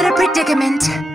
What a predicament.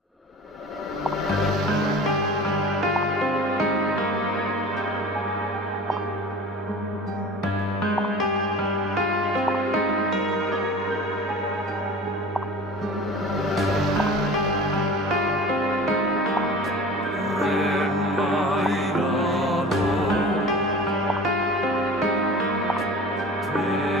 Mm-hmm.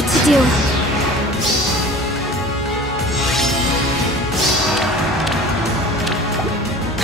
What to do.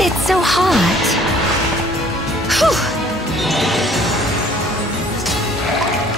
It's so hot. Whew.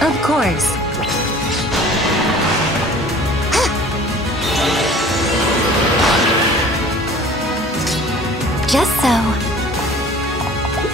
Of course. Just so.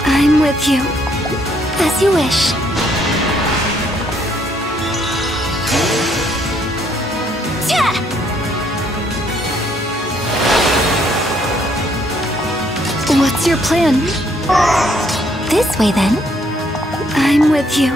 I'm with you. As you wish. What's your plan? This way then. I'm with you.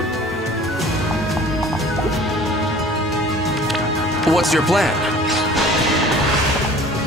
What's your plan?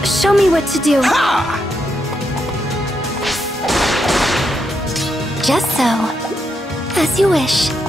Show me what to do. Just so. As you wish.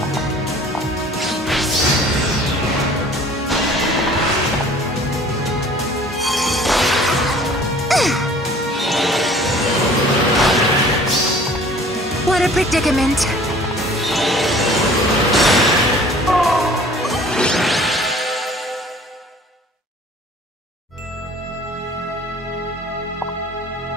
Predicament.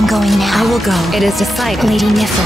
I'm going now. I will go. It is decided. Lady Nifl.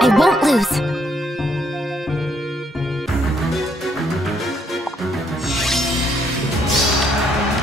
I won't lose.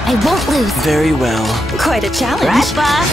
I won't lose. Very well. Quite a challenge. Right, boss?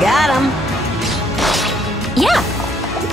Got him. Yeah,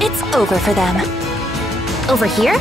it's over for them. Over here?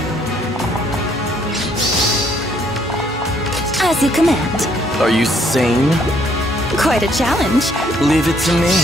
As you command. Are you sane? Quite a challenge. Leave it to me.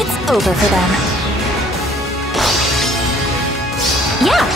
It's over for them. Yeah,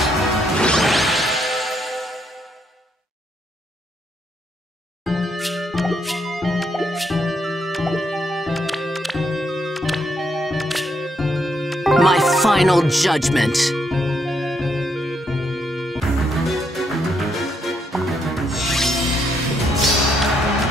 My final judgment.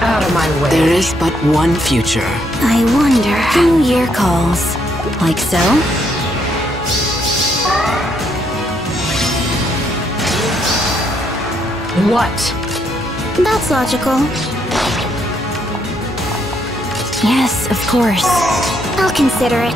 Out of my way. There is but one future. I wonder. The new year calls. Like so? What? That's logical. Yes, of course. I'll consider it.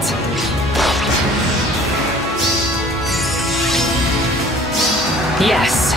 Yes.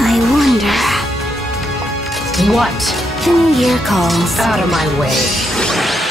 I wonder. What? The new year calls. Out of my way.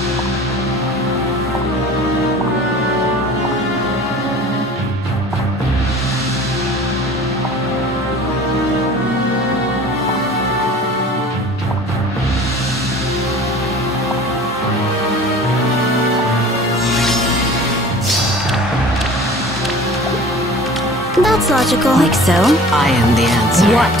That's logical. Like so? I am the answer. What?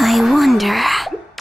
I wonder.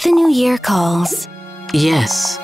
The new year calls. Yes.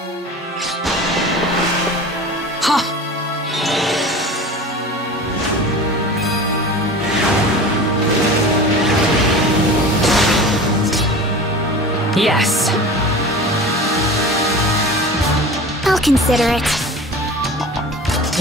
Ha! Yes. I'll consider it.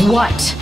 What?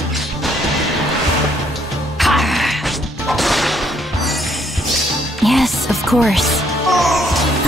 Yes, of course.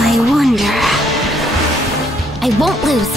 I wonder. I won't lose.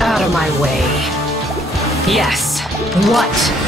Out of my way. Yes. What?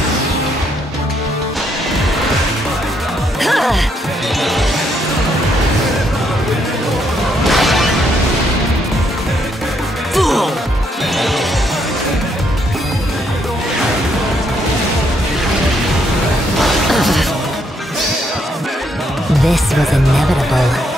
Was inevitable.